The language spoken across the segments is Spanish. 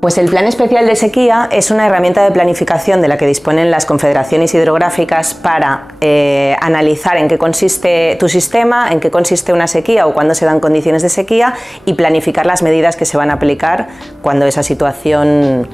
Pues el Plan Especial de Sequía es una herramienta de planificación de la que disponen las confederaciones hidrográficas para eh, analizar en qué consiste tu sistema, en qué consiste una sequía o cuándo se dan condiciones de sequía y planificar las medidas que se van a aplicar cuando esa situación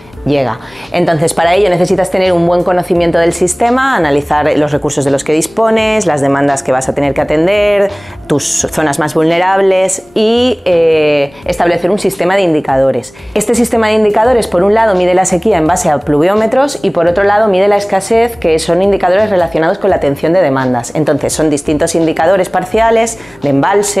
llega. Entonces, para ello necesitas tener un buen conocimiento del sistema, analizar los recursos de los que dispones, las demandas que vas a tener que atender, tus zonas más vulnerables y eh, establecer un sistema de indicadores. Este sistema de indicadores, por un lado, mide la sequía en base a pluviómetros y por otro lado, mide la escasez, que son indicadores relacionados con la atención de demandas. Entonces, son distintos indicadores parciales de embalse,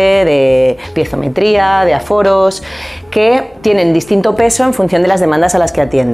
de piezometría, de aforos, que tienen distinto peso en función de las demandas a las que atienden.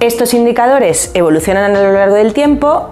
Estos indicadores evolucionan a lo largo del tiempo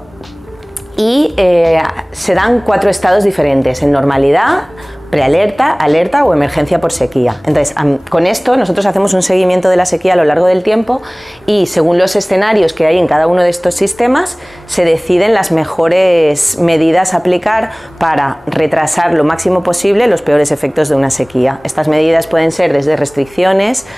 y eh, se dan cuatro estados diferentes, en normalidad, prealerta, alerta o emergencia por sequía. Entonces, con esto nosotros hacemos un seguimiento de la sequía a lo largo del tiempo y según los escenarios que hay en cada uno de estos sistemas, se deciden las mejores medidas a aplicar para retrasar lo máximo posible los peores efectos de una sequía. Estas medidas pueden ser desde restricciones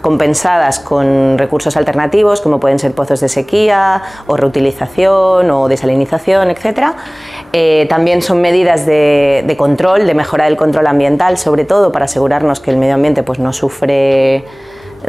compensadas con recursos alternativos, como pueden ser pozos de sequía o reutilización o desalinización, etc. Eh, también son medidas de, control, de mejora del control ambiental, sobre todo para asegurarnos que el medio ambiente pues, no sufre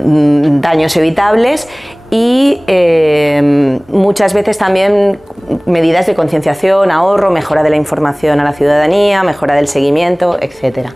mm, daños evitables y eh, muchas veces también medidas de concienciación, ahorro, mejora de la información a la ciudadanía, mejora del seguimiento, etc.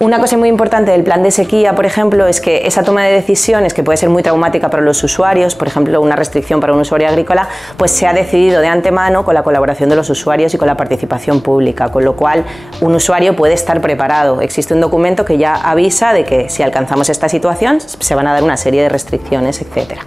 Una cosa muy importante del plan de sequía, por ejemplo, es que esa toma de decisiones, que puede ser muy traumática para los usuarios, por ejemplo, una restricción para un usuario agrícola, pues se ha decidido de antemano con la colaboración de los usuarios y con la participación pública, con lo cual un usuario puede estar preparado. Existe un documento que ya avisa de que si alcanzamos esta situación se van a dar una serie de restricciones, etc.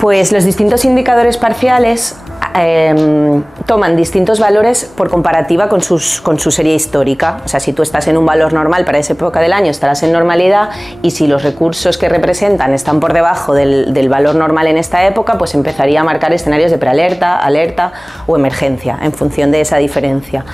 Pues los distintos indicadores parciales em, toman distintos valores por comparativa con, con, su serie histórica. O sea, si tú estás en un valor normal para esa época del año, estarás en normalidad y si los recursos que representan están por debajo del, del valor normal en esta época, pues empezaría a marcar escenarios de prealerta, alerta o emergencia en función de esa diferencia.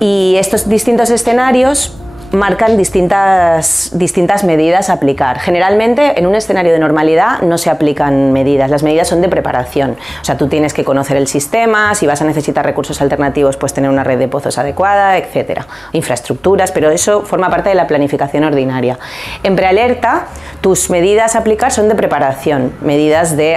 Y estos distintos escenarios marcan distintas, distintas medidas a aplicar. Generalmente en un escenario de normalidad no se aplican medidas, las medidas son de preparación. O sea, tú tienes que conocer el sistema, si vas a necesitar recursos alternativos, pues tener una red de pozos adecuada, etcétera, infraestructuras, pero eso forma parte de la planificación ordinaria. En prealerta, tus medidas a aplicar son de preparación, medidas de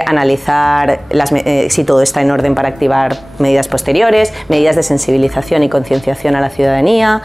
analizar eh, si todo está en orden para activar medidas posteriores, medidas de sensibilización y concienciación a la ciudadanía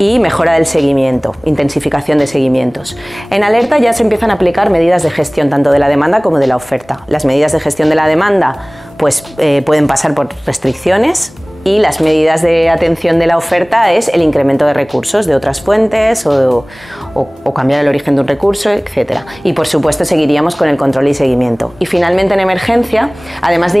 y mejora del seguimiento, intensificación de seguimientos. En alerta ya se empiezan a aplicar medidas de gestión tanto de la demanda como de la oferta. Las medidas de gestión de la demanda pues, eh, pueden pasar por restricciones y las medidas de atención de la oferta es el incremento de recursos de otras fuentes o, o, cambiar el origen de un recurso, etc. Y por supuesto seguiríamos con el control y seguimiento. Y finalmente en emergencia, además de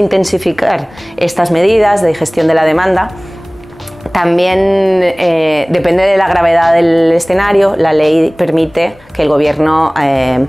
intensificar estas medidas de gestión de la demanda, también eh, depende de la gravedad del escenario, la ley permite que el gobierno eh,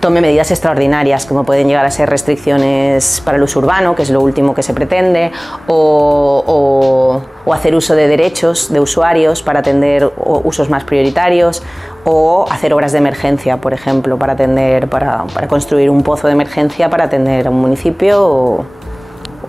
tome medidas extraordinarias, como pueden llegar a ser restricciones para el uso urbano, que es lo último que se pretende, o, hacer uso de derechos de usuarios para atender usos más prioritarios, o hacer obras de emergencia, por ejemplo, para, atender, para, construir un pozo de emergencia para atender a un municipio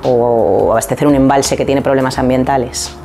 o abastecer un embalse que tiene problemas ambientales.